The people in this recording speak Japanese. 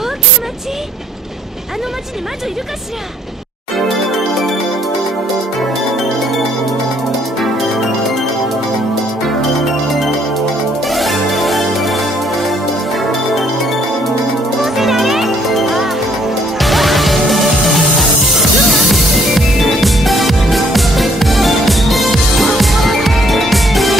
大きな町。あの町に魔女いるかしら？